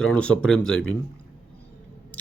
मित्रांनो सप्रेम जय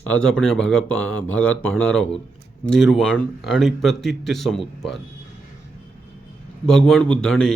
आज आपण या भागात पा भागात पाहणार आहोत निर्वाण आणि प्रतित्य समुत्पाद. भगवान बुद्धाने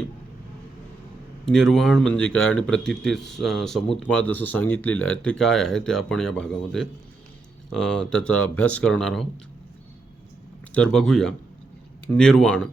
निर्वाण म्हणजे काय आणि प्रतित्य समुत्पाद असं सांगितलेलं आहे ते काय आहे ते आपण या भागामध्ये त्याचा अभ्यास करणार आहोत. तर बघूया. निर्वाण.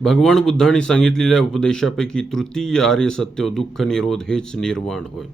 भगवान बुद्धांनी सांगितलेल्या उपदेशापैकी तृतीय आर्य सत्य दुःख निरोध हेच निर्वाण होय.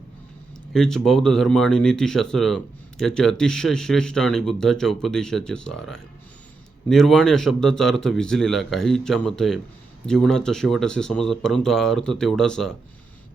हेच बौद्ध धर्म आणि नीतिशास्त्र याचे अतिशय श्रेष्ठ आणि बुद्धाच्या उपदेशाचे सार आहे. निर्वाण या शब्दाचा अर्थ विझलेला काहीच्या मते जीवनाचा शेवट असे समजतात परंतु हा अर्थ तेवढासा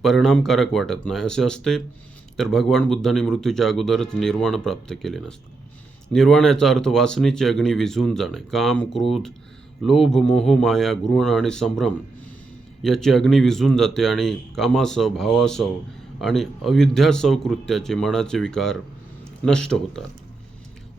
परिणामकारक वाटत नाही. असे असते तर भगवान बुद्धांनी मृत्यूच्या अगोदरच निर्वाण प्राप्त केले नसते. निर्वाण याचा अर्थ वासनेची अग्नी विझून जाणे. काम क्रोध लोभ मोह माया घृण आणि संभ्रम याची अग्नी विझून जाते आणि कामासव भावासव आणि अविद्यासव कृत्याचे मनाचे विकार नष्ट होतात.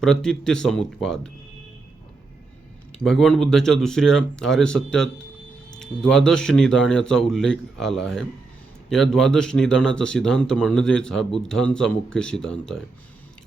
प्रतित्य समुत्पाद. भगवान बुद्धाच्या दुसऱ्या आर्य सत्यात द्वादश निदान याचा उल्लेख आला आहे. या द्वादश निदानाचा सिद्धांत म्हणजेच हा बुद्धांचा मुख्य सिद्धांत आहे.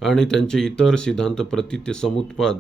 आणि त्यांचे इतर सिद्धांत प्रतित्य समुत्पाद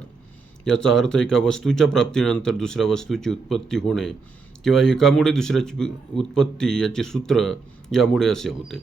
याचा अर्थ एका वस्तूच्या प्राप्तीनंतर दुसऱ्या वस्तूची उत्पत्ती होणे किंवा एकामुळे दुसऱ्याची उत्पत्ती याचे सूत्र यामुळे असे होते.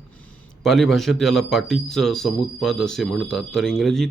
पाली भाषेत याला पाटीचं समुत्पाद असे म्हणतात तर इंग्रजीत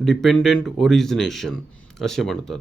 डिपेंडेंट ओरिजिनेशन असे म्हणतात.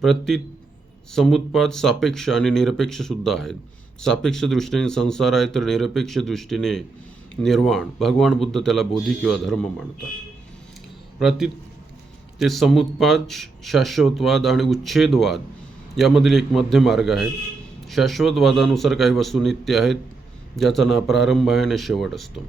प्रतीत समुत्पाद सापेक्ष आणि निरपेक्षसुद्धा आहेत. सापेक्ष दृष्टीने संसार आहे तर निरपेक्ष दृष्टीने निर्वाण. भगवान बुद्ध त्याला बोधी किंवा धर्म मानतात. प्रति ते समुत्पाद शाश्वतवाद आणि उच्छेदवाद यामधील एक मध्य मार्ग आहे. शाश्वतवादानुसार काही वस्तू नित्य आहेत ज्याचा ना प्रारंभ आहे आणि शेवट असतो.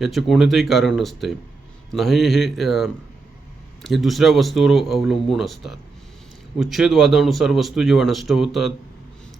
याचे कोणतेही कारण नसते. नाही हे हे दुसऱ्या वस्तूवर अवलंबून असतात. उच्छेदवादानुसार वस्तू जेव्हा नष्ट होतात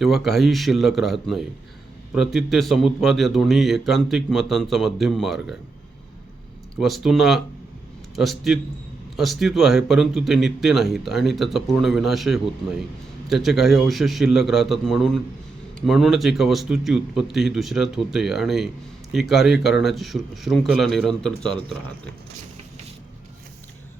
तेव्हा काहीही शिल्लक राहत नाही. प्रतित्य समुत्पाद या दोन्ही एकांतिक मतांचा मध्यम मार्ग आहे. वस्तूंना अस्तित्व अस्तित्व आहे परंतु ते नित्य नाहीत आणि त्याचा पूर्ण विनाशही होत नाही. त्याचे काही अवशेष शिल्लक राहतात म्हणून म्हणूनच एका वस्तूची उत्पत्ती ही दुसऱ्यात होते आणि ही कार्य करण्याची शृ शृंखला निरंतर चालत राहते.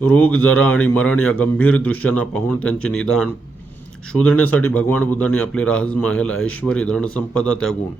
रोग जरा आणि मरण या गंभीर दृश्यांना पाहून त्यांचे निदान शोधण्यासाठी भगवान बुद्धांनी आपले राजमहल ऐश्वर धनसंपदा त्यागून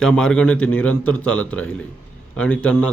त्या मार्गाने ते निरंतर चालत राहिले आणि त्यांना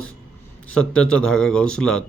सत्याचा धागा गवसला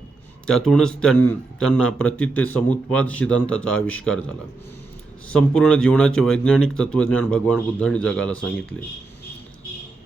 त्यातूनच त्यां त्यांना ते समुत्पाद सिद्धांताचा आविष्कार झाला. संपूर्ण जीवनाचे वैज्ञानिक तत्त्वज्ञान भगवान बुद्धांनी जगाला सांगितले.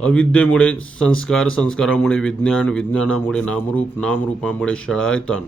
अविद्येमुळे संस्कार संस्कारामुळे विज्ञान विज्ञानामुळे नामरूप नामरूपामुळे शळायतान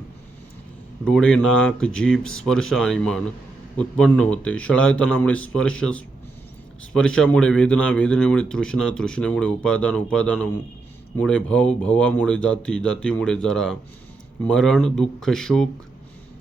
डोळे नाक जीभ स्पर्श आणि मान उत्पन्न होते. शळायतनामुळे स्पर्श स्पर्शामुळे वेदना वेदनेमुळे तृष्णा तृष्णेमुळे उपादान उपादानामुळे भाव भावामुळे जाती जातीमुळे जरा मरण दुःख शोक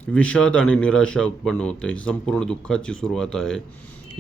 विषाद आणि निराशा उत्पन्न होते. ही संपूर्ण दुःखाची सुरुवात आहे.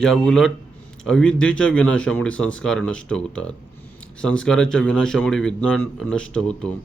या उलट अविद्येच्या विनाशामुळे संस्कार नष्ट होतात. संस्काराच्या विनाशामुळे विज्ञान नष्ट होतो.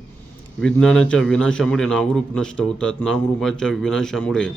विज्ञानाच्या विनाशामुळे नामरूप नष्ट होतात. नामरूपाच्या विनाशामुळे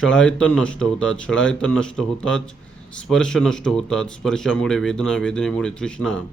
शळायतन नष्ट होतात. शळायतन नष्ट होताच स्पर्श नष्ट होतात. स्पर्शामुळे वेदना वेदनेमुळे तृष्णा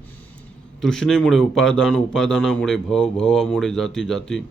तृष्णेमुळे उपादान उपादानामुळे भव जाती जाती.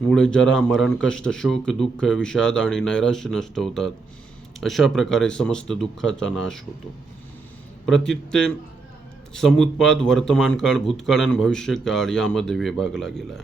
मुळे जरा मरण कष्ट शोक दुःख विषाद आणि नैराश्य नष्ट होतात. अशा प्रकारे समस्त दुःखाचा नाश होतो. प्रतित्य समुत्पाद वर्तमान काळ भूतकाळ आणि भविष्यकाळ यामध्ये विभागला गेला आहे.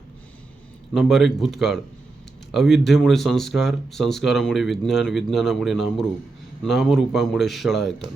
नंबर एक भूतकाळ. अविद्येमुळे संस्कार संस्कारामुळे विज्ञान विज्ञानामुळे नामरूप नामरूपामुळे शळायतन.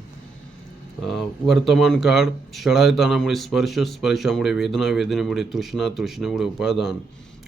अं, वर्तमान काळ शळायतानामुळे स्पर्श स्पर्शामुळे वेदना वेदनेमुळे तृष्णा तृष्णेमुळे उपादान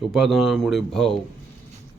उपादानामुळे भाव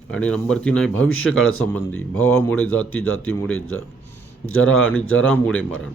आणि नंबर तीन आहे भविष्य काळासंबंधी भावामुळे जाती जातीमुळे ज जरा आणि जरामुळे मरण.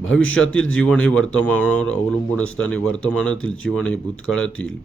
भविष्यातील जीवन हे वर्तमानावर अवलंबून असते आणि वर्तमानातील जीवन हे भूतकाळातील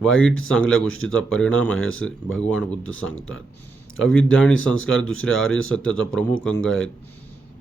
वाईट चांगल्या गोष्टीचा परिणाम आहे असे भगवान बुद्ध सांगतात. अविद्या आणि संस्कार दुसऱ्या आर्य सत्याचा प्रमुख अंग आहेत.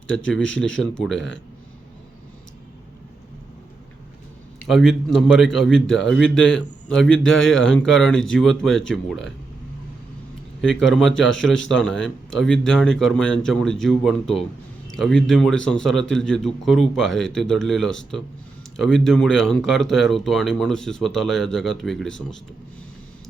त्याचे विश्लेषण पुढे आहे. अविद नंबर एक अविद्या. अविद्य अविद्या हे अहंकार आणि जीवत्व याचे मूळ आहे. हे कर्माचे आश्रयस्थान आहे. अविद्या आणि कर्म यांच्यामुळे जीव बनतो. अविद्येमुळे संसारातील जे दुःखरूप आहे ते दडलेलं असतं. अविद्येमुळे अहंकार तयार होतो आणि मनुष्य स्वतःला या जगात वेगळे समजतो.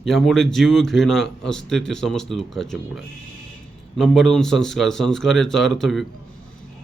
यामुळे जीव घेणं असते ते समस्त दुःखाचे मूळ आहे. नंबर दोन संस्कार. संस्कार याचा अर्थ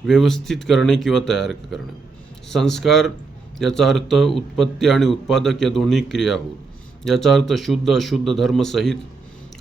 व्यवस्थित करणे किंवा तयार करणे. संस्कार याचा अर्थ उत्पत्ती आणि उत्पादक या दोन्ही क्रिया होत. याचा अर्थ शुद्ध अशुद्ध धर्मसहित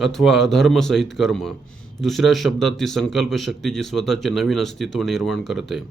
अथवा अधर्मसहित कर्म. दुसऱ्या शब्दात ती संकल्पशक्ती जी स्वतःचे नवीन अस्तित्व निर्माण करते.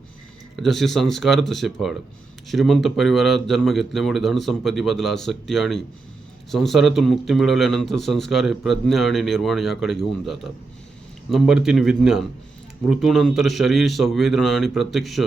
जसे संस्कार तसे फळ. श्रीमंत परिवारात जन्म घेतल्यामुळे धनसंपत्तीबद्दल आसक्ती आणि संसारातून मुक्ती मिळवल्यानंतर संस्कार हे प्रज्ञा आणि निर्वाण याकडे घेऊन जातात. नंबर तीन विज्ञान. मृत्यूनंतर शरीर संवेदना आणि प्रत्यक्ष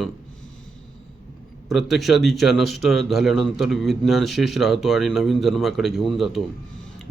प्रत्यक्षादीच्या नष्ट झाल्यानंतर विज्ञान शेष राहतो आणि नवीन जन्माकडे घेऊन जातो.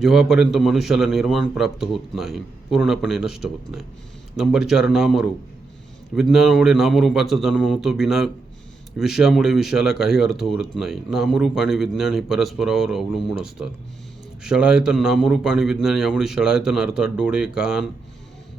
जेव्हापर्यंत मनुष्याला निर्माण प्राप्त होत नाही पूर्णपणे नष्ट होत नाही. नंबर चार नामरूप. विज्ञानामुळे नामरूपाचा जन्म होतो बिना विषयामुळे विषयाला काही अर्थ उरत नाही. नामरूप आणि विज्ञान हे परस्परावर अवलंबून असतात. शळायतन नामरूप आणि विज्ञान यामुळे शळायतन अर्थात डोळे कान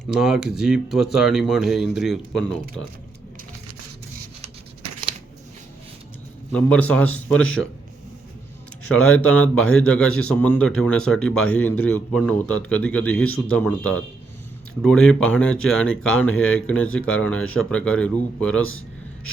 नाक जीभ त्वचा आणि मन हे इंद्रिय उत्पन्न होतात. नंबर सहा स्पर्श. शळायतानात बाह्य जगाशी संबंध ठेवण्यासाठी बाह्य इंद्रिय उत्पन्न होतात. कधीकधी हे सुद्धा म्हणतात. डोळे पाहण्याचे आणि कान हे ऐकण्याचे कारण आहे. अशा प्रकारे रूप रस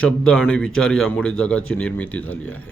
शब्द आणि विचार यामुळे जगाची निर्मिती झाली आहे.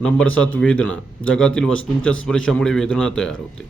नंबर सात वेदना. जगातील वस्तूंच्या स्पर्शामुळे वेदना तयार होते.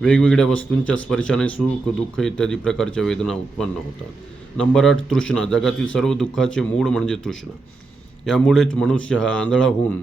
वेगवेगळ्या वस्तूंच्या स्पर्शाने सुख दुःख इत्यादी प्रकारच्या वेदना उत्पन्न होतात. नंबर आठ तृष्णा. जगातील सर्व दुःखाचे मूळ म्हणजे तृष्णा. यामुळेच मनुष्य हा आंधळा होऊन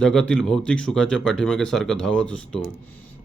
जगातील भौतिक सुखाच्या पाठीमागे सारखा धावत असतो.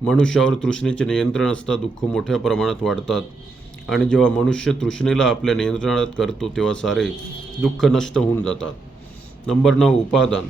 मनुष्यावर तृष्णेचे नियंत्रण असता दुःख मोठ्या प्रमाणात वाढतात. आणि जेव्हा मनुष्य तृष्णेला आपल्या नियंत्रणात करतो तेव्हा सारे दुःख नष्ट होऊन जातात. नंबर नऊ उपादान.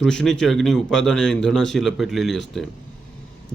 तृष्णेची अग्नी उपादान या इंधनाशी लपेटलेली असते.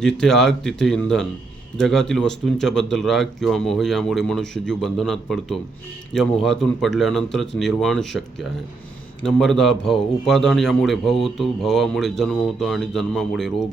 जिथे आग तिथे इंधन. जगातील वस्तूंच्या बद्दल राग किंवा मोह यामुळे मनुष्य जीव बंधनात पडतो. या मोहातून पडल्यानंतरच निर्वाण शक्य आहे. नंबर दहा भाव उपादान यामुळे भाव होतो भावामुळे जन्म होतो आणि जन्मामुळे रोग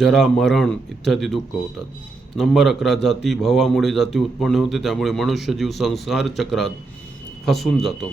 जरा मरण इत्यादी दुःख होतात. नंबर अकरा जाती भावामुळे जाती उत्पन्न होते त्यामुळे मनुष्य जीव संस्कार चक्रात फसून जातो.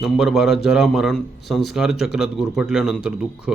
नंबर बारा जरा मरण संस्कार चक्रात गुरफटल्यानंतर दुःख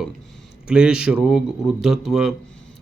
क्लेश रोग वृद्धत्व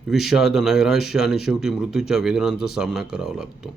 विषाद नैराश्य आणि शेवटी मृत्यूच्या वेदनांचा सामना करावा लागतो.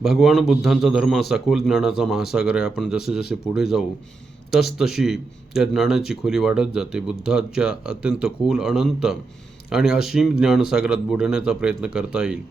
भगवान बुद्धांचा धर्म हा सखोल ज्ञानाचा महासागर आहे. आपण जसे जसे पुढे जाऊ तसतशी त्या ज्ञानाची खोली वाढत जाते. बुद्धाच्या अत्यंत खोल अनंत आणि असीम ज्ञानसागरात बुडण्याचा प्रयत्न करता येईल.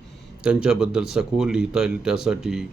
त्यांच्याबद्दल सखोल लिहिता येईल. त्यासाठी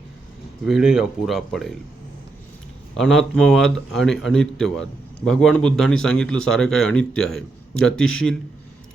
वेळे अपुरा पडेल. अनात्मवाद आणि अनित्यवाद. भगवान बुद्धांनी सांगितलं सारं काही अनित्य आहे. गतिशील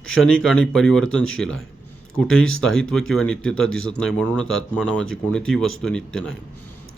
क्षणिक आणि परिवर्तनशील आहे. कुठेही स्थायित्व किंवा नित्यता दिसत नाही. म्हणूनच आत्मा नावाची कोणतीही वस्तू नित्य नाही.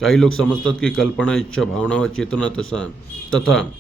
काही लोक समजतात की कल्पना इच्छा भावना व चेतना तसा तथा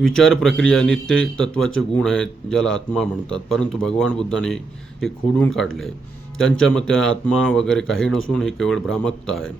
विचार प्रक्रिया नित्य तत्वाचे गुण आहेत ज्याला आत्मा म्हणतात. परंतु भगवान बुद्धाने हे खोडून काढले. त्यांच्या मते आत्मा वगैरे काही नसून हे केवळ भ्रामकता आहे.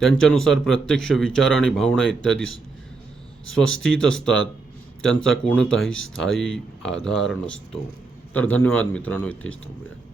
त्यांच्यानुसार प्रत्यक्ष विचार आणि भावना इत्यादी स्वस्थित असतात. त्यांचा कोणताही स्थायी आधार नसतो. तर धन्यवाद मित्रांनो इथेच थांबूया.